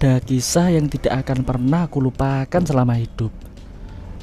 ada kisah yang tidak akan pernah aku lupakan selama hidup.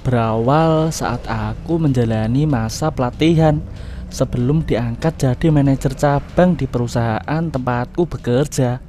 Berawal saat aku menjalani masa pelatihan sebelum diangkat jadi manajer cabang di perusahaan tempatku bekerja.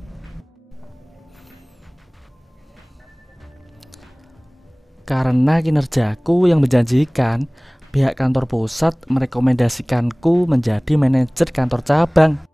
Karena kinerjaku yang menjanjikan, pihak kantor pusat merekomendasikanku menjadi manajer kantor cabang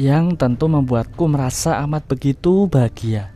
yang tentu membuatku merasa amat begitu bahagia.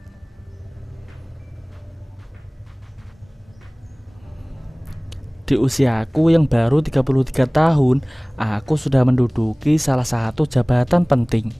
Di usiaku yang baru 33 tahun, aku sudah menduduki salah satu jabatan penting.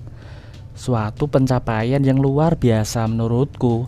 Suatu pencapaian yang luar biasa menurutku.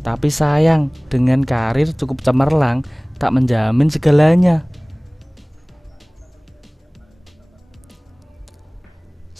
Tapi sayang, dengan karir cukup cemerlang, tak menjamin segalanya.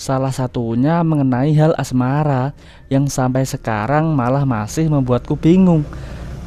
Salah satunya mengenai hal asmara yang sampai sekarang malah masih membuatku bingung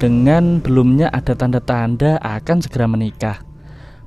dengan belumnya ada tanda-tanda akan segera menikah.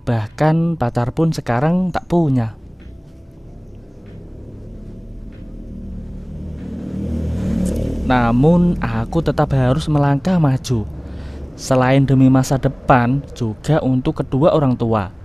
Bahkan pacar pun sekarang tak punya. Namun aku tetap harus melangkah maju Selain demi masa depan juga untuk kedua orang tua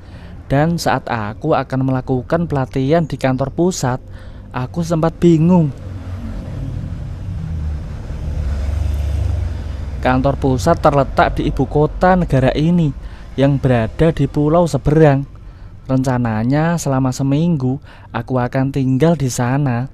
Dan saat aku akan melakukan pelatihan di kantor pusat Aku sempat bingung. Kantor pusat terletak di ibu kota negara ini Yang berada di pulau seberang. Rencananya selama seminggu aku akan tinggal di sana.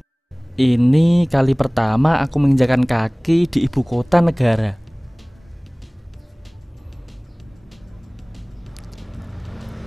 Ini kali pertama aku menginjakan kaki di ibu kota negara.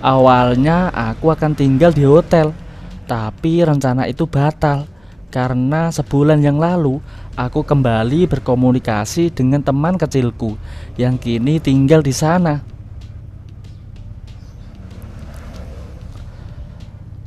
Awalnya aku akan tinggal di hotel, tapi rencana itu batal karena sebulan yang lalu aku kembali berkomunikasi dengan teman kecilku yang kini tinggal di sana.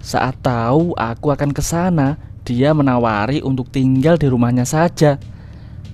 Saat tahu aku akan ke sana, dia menawari untuk tinggal di rumahnya saja.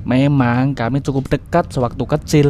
Memang kami cukup dekat sewaktu kecil,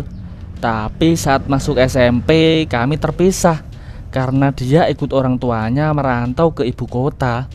tapi saat masuk SMP kami terpisah karena dia ikut orang tuanya merantau ke ibu kota.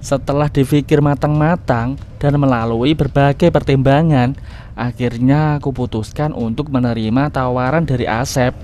Setelah dipikir matang-matang dan melalui berbagai pertimbangan, akhirnya aku putuskan untuk menerima tawaran dari Asep,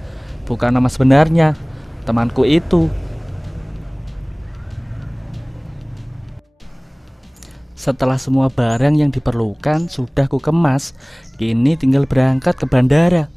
bukan nama sebenarnya, temanku itu. Setelah semua barang yang diperlukan sudah ku kemas, kini tinggal berangkat ke bandara.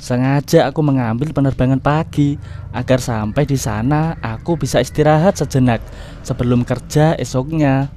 Sengaja aku mengambil penerbangan pagi agar sampai di sana aku bisa istirahat sejenak sebelum kerja esoknya.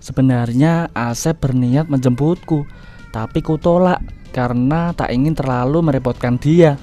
Sebenarnya Asep berniat menjemputku, tapi ku tolak karena tak ingin terlalu merepotkan dia.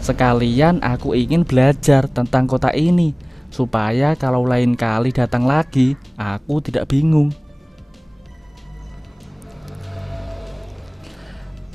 Sekalian aku ingin belajar tentang kota ini Supaya kalau lain kali datang lagi Aku tidak bingung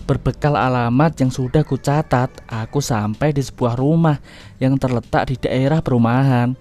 Berbekal alamat yang sudah kucatat Aku sampai di sebuah rumah Yang terletak di daerah perumahan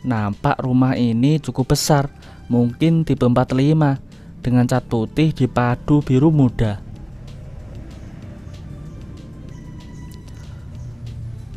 Nampak rumah ini cukup besar Mungkin tipe 45 Dengan cat putih dipadu biru muda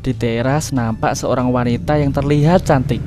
Di teras nampak seorang wanita yang terlihat cantik.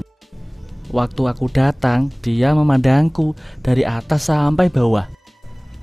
Waktu aku datang, dia memandangku dari atas sampai bawah.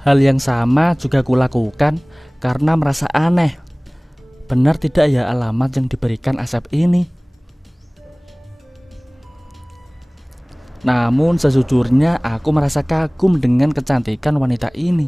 Hal yang sama juga kulakukan karena merasa aneh. Benar tidak ya alamat yang diberikan Asep ini? Namun sejujurnya aku merasa kagum dengan kecantikan wanita ini.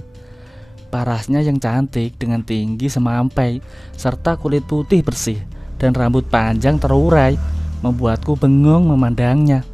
Parasnya yang cantik dengan tinggi semampai serta kulit putih bersih dan rambut panjang terurai membuatku bengong memandangnya.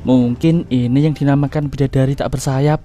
Mungkin ini yang dinamakan bidadari tak bersayap.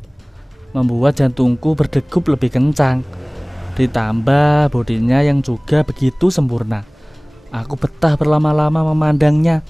Membuat jantungku berdegup lebih kencang. Ditambah bodinya yang juga begitu sempurna. Aku betah berlama-lama memandangnya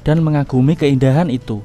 Dan mengagumi keindahan itu.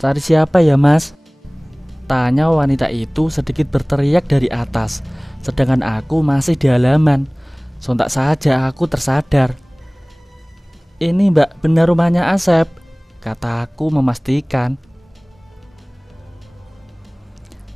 Cari siapa ya mas? Tanya wanita itu sedikit berteriak dari atas. Sedangkan aku masih di halaman. Sontak saja aku tersadar Ini mbak benar rumahnya Asep Kataku memastikan.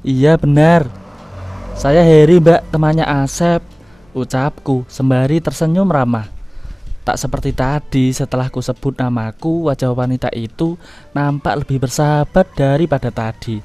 Iya benar. Saya Heri mbak, temannya Asep Ucapku sembari tersenyum ramah. Tak seperti tadi setelah ku sebut namaku Wajah wanita itu nampak lebih bersahabat daripada tadi.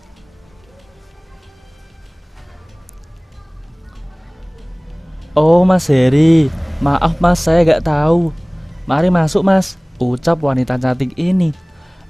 Oh mas Heri Maaf mas saya gak tahu Mari masuk mas. Ucap wanita cantik ini.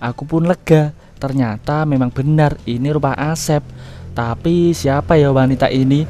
Aku pun lega. Ternyata memang benar ini rupa Asep. Tapi siapa ya wanita ini?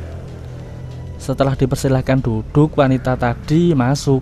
Setelah dipersilahkan duduk Wanita tadi masuk.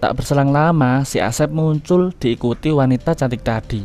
Tak berselang lama si Asep muncul diikuti wanita cantik tadi.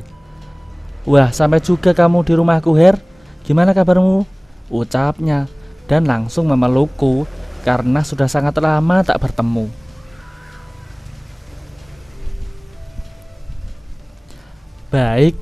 Wah sampai juga kamu di rumahku Her. Gimana kabarmu? Ucapnya dan langsung memelukku karena sudah sangat lama tak bertemu. Baik,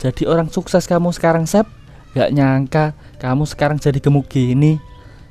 jadi orang sukses kamu sekarang, Sep. Gak nyangka kamu sekarang jadi gemuk gini.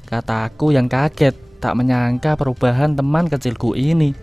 Kataku yang kaget, tak menyangka perubahan teman kecilku ini.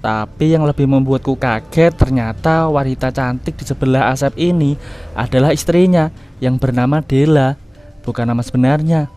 Tapi yang lebih membuatku kaget ternyata wanita cantik di sebelah Asep ini adalah istrinya yang bernama Dela, bukan nama sebenarnya.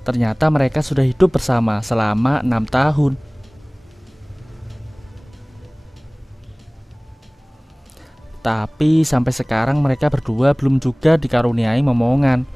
Ternyata mereka sudah hidup bersama selama enam tahun. Tapi sampai sekarang mereka berdua belum juga dikaruniai momongan.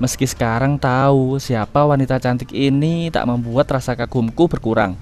Meski sekarang tahu siapa wanita cantik ini tak membuat rasa kagumku berkurang.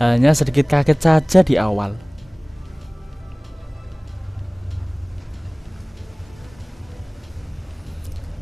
Hanya sedikit kaget saja di awal.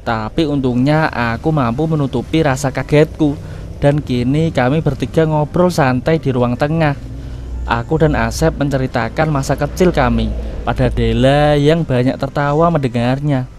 Tapi untungnya aku mampu menutupi rasa kagetku Dan kini kami bertiga ngobrol santai di ruang tengah Aku dan Asep menceritakan masa kecil kami Pada Dela yang banyak tertawa mendengarnya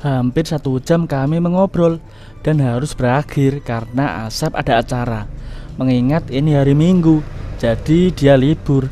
Hampir satu jam kami mengobrol dan harus berakhir karena Asep ada acara. Mengingat ini hari Minggu, jadi dia libur.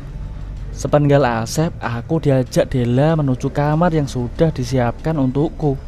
Sepenggal Asep, aku diajak Dela menuju kamar yang sudah disiapkan untukku.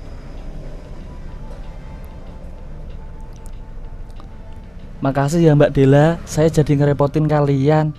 Makasih ya Mbak Dela, saya jadi ngerepotin kalian.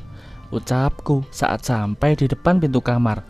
Ucapku saat sampai di depan pintu kamar.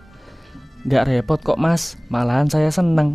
Gak repot kok mas, malahan saya seneng.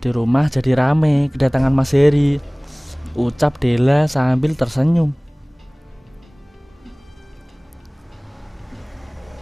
Di rumah jadi rame kedatangan Mas Heri. Ucap Dela sambil tersenyum.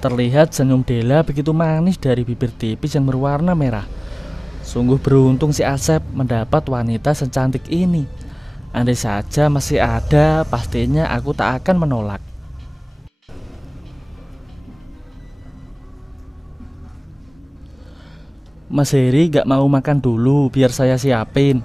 Terlihat senyum Dela begitu manis dari bibir tipis yang berwarna merah. Sungguh beruntung si Asep mendapat wanita secantik ini Andai saja masih ada pastinya aku tak akan menolak. Mas Heri gak mau makan dulu biar saya siapin.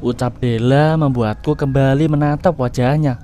Ucap Dela membuatku kembali menatap wajahnya.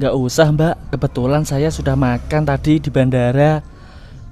Gak usah mbak, kebetulan saya sudah makan tadi di bandara.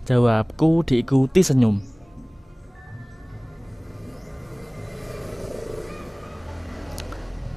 Jawabku diikuti senyum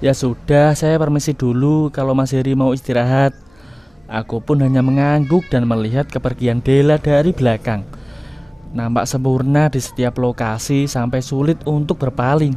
Ya sudah, saya permisi dulu kalau Mas Heri mau istirahat Aku pun hanya mengangguk dan melihat kepergian Dela dari belakang nampak sempurna di setiap lokasi sampai sulit untuk berpaling.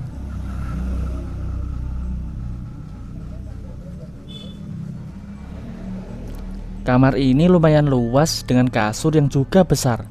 Kamar ini lumayan luas dengan kasur yang juga besar.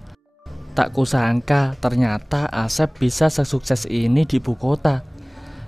Tak kusangka ternyata Asep bisa sesukses ini di ibu kota.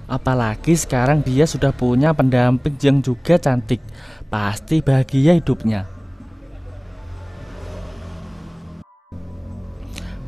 Apalagi sekarang dia sudah punya pendamping yang juga cantik. Pasti bahagia hidupnya.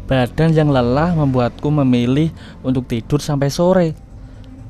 Badan yang lelah membuatku memilih untuk tidur sampai sore.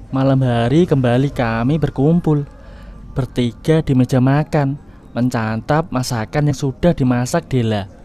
Malam hari kembali kami berkumpul bertiga di meja makan, mencantap masakan yang sudah dimasak Dela.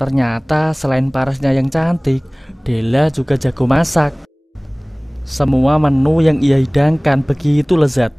Ternyata selain parasnya yang cantik, Dela juga jago masak. Semua menu yang ia hidangkan begitu lezat.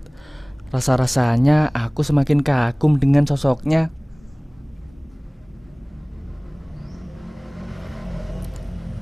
Rasa-rasanya aku semakin kagum dengan sosoknya.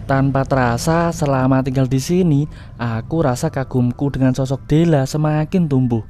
Tanpa terasa selama tinggal di sini, aku rasa kagumku dengan sosok Dela semakin tumbuh.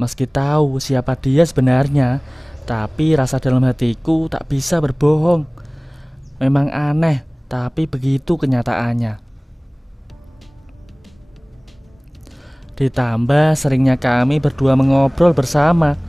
Meski tahu siapa dia sebenarnya, tapi rasa dalam hatiku tak bisa berbohong. Memang aneh, tapi begitu kenyataannya. Ditambah seringnya kami berdua mengobrol bersama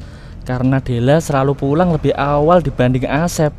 karena Dela selalu pulang lebih awal dibanding Asep.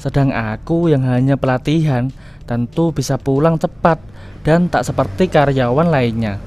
Sedang aku yang hanya pelatihan tentu bisa pulang cepat dan tak seperti karyawan lainnya.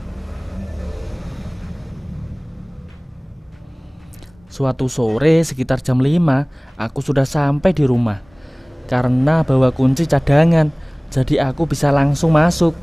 Suatu sore sekitar jam 5 aku sudah sampai di rumah Karena bawa kunci cadangan jadi aku bisa langsung masuk.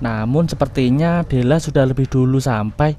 Namun sepertinya Dela sudah lebih dulu sampai.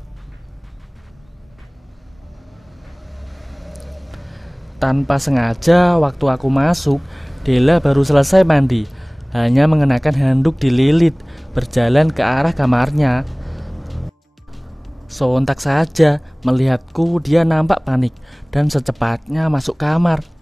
Tanpa sengaja waktu aku masuk Dela baru selesai mandi Hanya mengenakan handuk dililit Berjalan ke arah kamarnya. Sontak saja melihatku dia nampak panik dan secepatnya masuk kamar.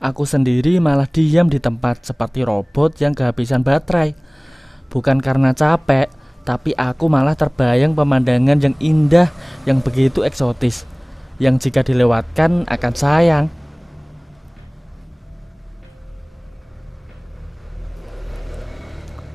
Aku sendiri malah diam di tempat seperti robot yang kehabisan baterai. Bukan karena capek, tapi aku malah terbayang pemandangan yang indah yang begitu eksotis. Yang jika dilewatkan akan sayang.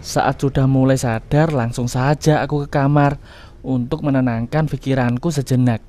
Saat sudah mulai sadar, langsung saja aku ke kamar untuk menenangkan pikiranku sejenak.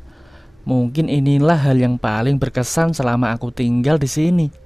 Mungkin inilah hal yang paling berkesan selama aku tinggal di sini.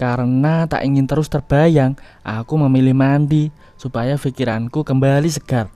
Karena tak ingin terus terbayang, aku memilih mandi supaya pikiranku kembali segar.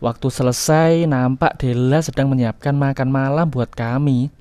Waktu selesai, nampak Della sedang menyiapkan makan malam buat kami.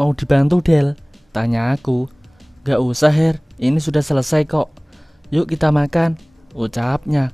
Mau dibantu Del? Tanya aku Gak usah Her, ini sudah selesai kok Yuk kita makan Ucapnya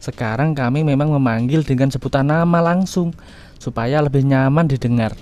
Sekarang kami memang memanggil dengan sebutan nama langsung Supaya lebih nyaman didengar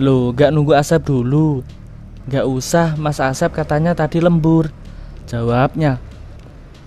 Loh, gak nunggu Asep dulu Gak usah, Mas Asep katanya tadi lembur Jawabnya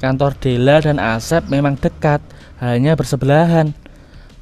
Kantor Dela dan Asep memang dekat Hanya bersebelahan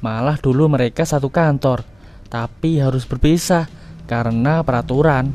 Malah dulu mereka satu kantor, tapi harus berpisah karena peraturan.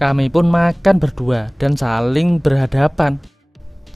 Kami pun makan berdua dan saling berhadapan.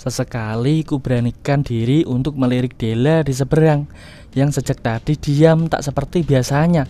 Sesekali ku beranikan diri untuk melirik Dela di seberang yang sejak tadi diam tak seperti biasanya.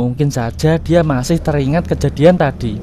Mungkin saja dia masih teringat kejadian tadi.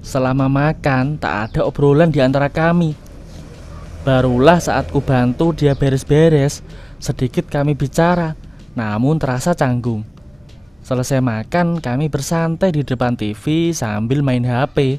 Selama makan, tak ada obrolan di antara kami. Barulah saat ku bantu dia beres-beres, sedikit kami bicara, namun terasa canggung. Selesai makan, kami bersantai di depan TV sambil main HP.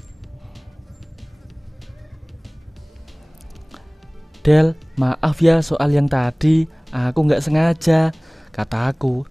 Del, maaf ya soal yang tadi, aku nggak sengaja, kata aku.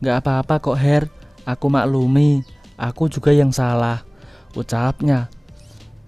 Nggak apa-apa kok Her, aku maklumi, aku juga yang salah, ucapnya.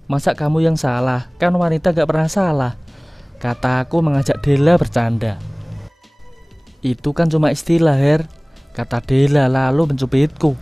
Masa kamu yang salah, kan wanita gak pernah salah. Kataku mengajak Dela bercanda. Itu kan cuma istilah, Her. Kata Dela lalu mencubitku.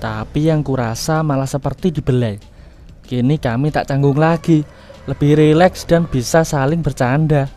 Tapi yang kurasa malah seperti dibelai. Kini kami tak canggung lagi, lebih rileks dan bisa saling bercanda.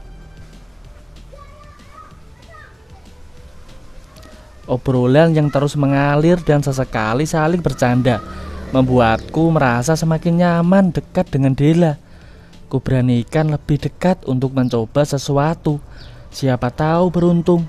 Obrolan yang terus mengalir dan sesekali saling bercanda membuatku merasa semakin nyaman dekat dengan Dela. Kuberanikan lebih dekat untuk mencoba sesuatu. Siapa tahu beruntung.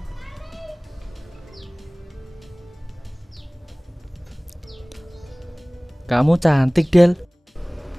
Kamu cantik, Del.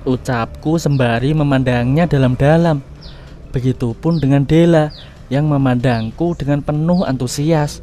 Ucapku sembari memandangnya dalam-dalam. Begitupun dengan Dela yang memandangku dengan penuh antusias.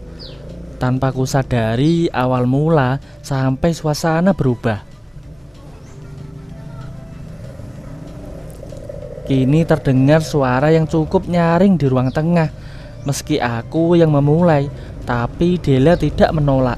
Tanpa ku sadari awal mula sampai suasana berubah. Kini terdengar suara yang cukup nyaring di ruang tengah. Meski aku yang memulai, tapi Dela tidak menolak.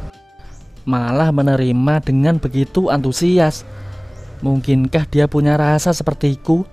Malah menerima dengan begitu antusias. Mungkinkah dia punya rasa sepertiku?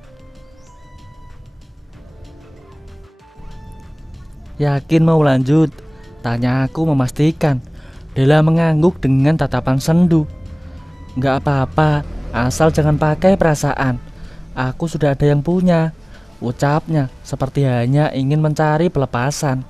Yakin mau lanjut? Tanya aku memastikan. Dela mengangguk dengan tatapan sendu. Gak apa-apa, asal jangan pakai perasaan. Aku sudah ada yang punya. Ucapnya seperti hanya ingin mencari pelepasan.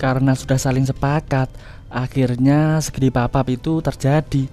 Karena sudah saling sepakat, akhirnya segede papap itu terjadi.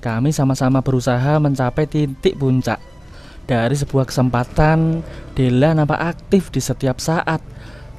Kami sama-sama berusaha mencapai titik puncak. Dari sebuah kesempatan, Dela nampak aktif di setiap saat.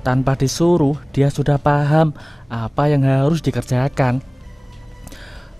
Tanpa disuruh, dia sudah paham apa yang harus dikerjakan.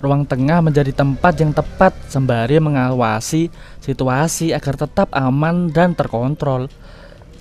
Ruang tengah menjadi tempat yang tepat sembari mengawasi situasi agar tetap aman dan terkontrol.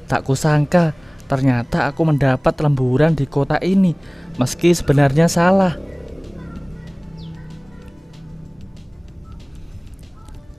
Tak kusangka, ternyata aku mendapat lemburan di kota ini, meski sebenarnya salah.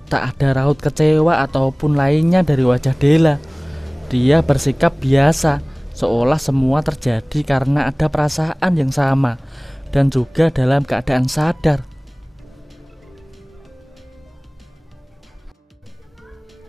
Tak ada raut kecewa ataupun lainnya dari wajah Dela. Dia bersikap biasa, seolah semua terjadi karena ada perasaan yang sama dan juga dalam keadaan sadar.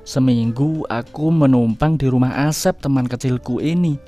Seminggu aku menumpang di rumah Asep teman kecilku ini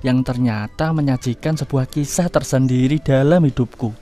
yang ternyata menyajikan sebuah kisah tersendiri dalam hidupku.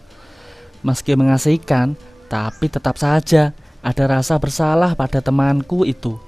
Meski mengasihkan, tapi tetap saja ada rasa bersalah pada temanku itu.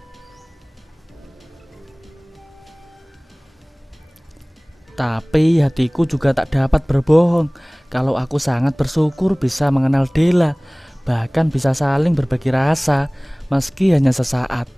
Tapi hatiku juga tak dapat berbohong kalau aku sangat bersyukur bisa mengenal Dela, bahkan bisa saling berbagi rasa meski hanya sesaat.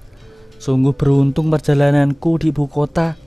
Sungguh beruntung perjalananku di ibu kota.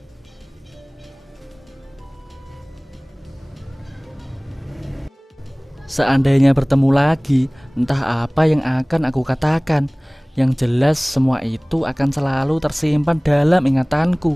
Seandainya bertemu lagi, entah apa yang akan aku katakan. Yang jelas semua itu akan selalu tersimpan dalam ingatanku.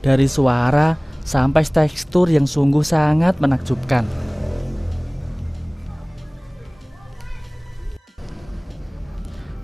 Dari suara sampai tekstur yang sungguh sangat menakjubkan.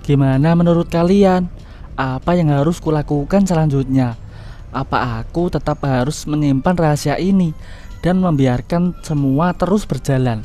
Gimana menurut kalian? Apa yang harus kulakukan selanjutnya? Apa aku tetap harus menyimpan rahasia ini dan membiarkan semua terus berjalan?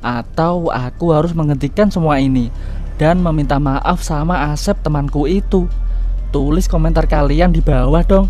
Atau aku harus menghentikan semua ini dan meminta maaf sama Asep temanku itu? Tulis komentar kalian di bawah dong.